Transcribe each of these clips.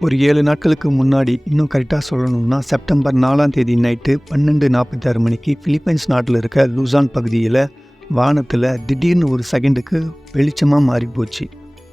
ஒரு ஏழு நாட்களுக்கு முன்னாடி இன்னும் கரெக்டாக சொல்லணும்னா செப்டம்பர் நாலாம் தேதி நைட்டு பன்னெண்டு நாற்பத்தாறு மணிக்கு பிலிப்பைன்ஸ் நாட்டில் இருக்க லூசான் பகுதியில் வானத்தில் திடீர்னு ஒரு செகண்டுக்கு வெளிச்சமாக மாறி போச்சு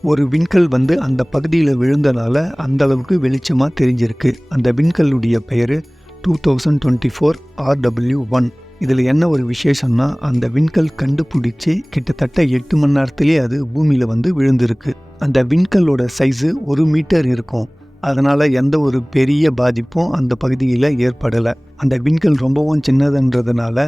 ஒரு விண்கல் வந்து அந்த பகுதியில் விழுந்தனால அந்த அளவுக்கு வெளிச்சமாக தெரிஞ்சிருக்கு. அந்த விண்கல்லுடைய பெயர் two thousand twenty four R W one. இதில் என்ன ஒரு விசேஷம்னா அந்த விண்கல் கண்டுபிடிச்சி கிட்டத்தட்ட எட்டு மணி நேரத்திலே அது பூமியில் வந்து விழுந்திருக்கு. அந்த விண்கல்லோட சைஸு ஒரு மீட்டர் இருக்கும். அதனால் எந்த ஒரு பெரிய பாதிப்பும் அந்த பகுதியில் ஏற்படலை. அந்த விண்கல் ரொம்பவும் சின்னதுன்றதுனால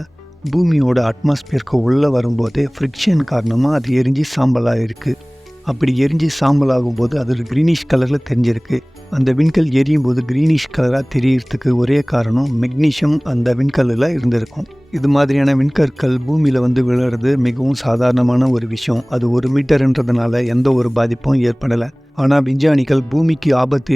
பூமியோட அட்மாஸ்பியருக்கு உள்ளே வரும்போது ஃப்ரிக்ஷன் காரணமாக அது எரிஞ்சு சாம்பலாக இருக்குது அப்படி எரிஞ்சு சாம்பலாகும் போது அது ஒரு க்ரீனிஷ் கலரில் தெரிஞ்சிருக்கு. அந்த விண்கல் எரியும் போது க்ரீனிஷ் கலராக தெரியறதுக்கு ஒரே காரணம் மெக்னீஷியம் அந்த விண்கல்லில் இருந்திருக்கும். இது மாதிரியான விண்கற்கள் பூமியில் வந்து விழுறது மிகவும் சாதாரணமான ஒரு விஷயம். அது ஒரு மீட்டர்ன்றதுனால எந்த ஒரு பாதிப்பும் ஏற்படலை. ஆனால் விஞ்ஞானிகள் பூமிக்கு ஆபத்து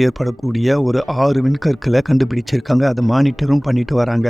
ஏற்படக்கூடிய ஒரு ஆறு விண்கற்களை கண்டுபிடிச்சிருக்காங்க. அதை மானிட்டரும் பண்ணிட்டு வராங்க.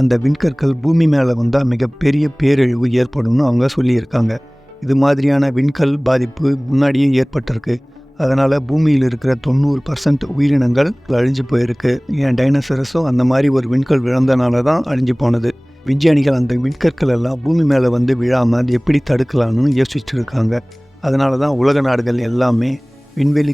அந்த விண்கற்கள் பூமி மேலே வந்தால் மிகப்பெரிய பேரழிவு ஏற்படும்னு அவங்க சொல்லியிருக்காங்க. இது மாதிரியான விண்கல் பாதிப்பு முன்னாடியே ஏற்பட்டிருக்கு. அதனால் பூமியில் இருக்கிற தொண்ணூறு பர்சன்ட் உயிரினங்கள் அழிஞ்சு போயிருக்கு. ஏன் டைனோசரஸும் அந்த மாதிரி ஒரு விண்கல் விழுந்தனால தான் அழிஞ்சு போனது. விஞ்ஞானிகள் அந்த விண்கற்கள் எல்லாம் பூமி மேலே வந்து விழாமல் அது எப்படி தடுக்கலாம்னு யோசிச்சுருக்காங்க. இருக்காங்க அதனால தான் உலக நாடுகள் எல்லாமே விண்வெளி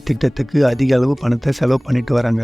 திட்டத்துக்கு அதிக அளவு பணத்தை செலவு பண்ணிட்டு வராங்க.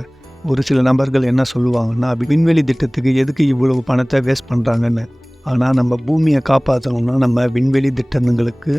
ஒரு சில நபர்கள் என்ன சொல்லுவாங்கன்னா விண்வெளி திட்டத்துக்கு எதுக்கு இவ்வளவு பணத்தை வேஸ்ட் பண்ணுறாங்கன்னு ஆனால் நம்ம பூமியை காப்பாற்றணும்னா நம்ம விண்வெளி திட்டங்களுக்கு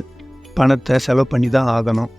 பணத்தை செலவு பண்ணி தான் ஆகணும்.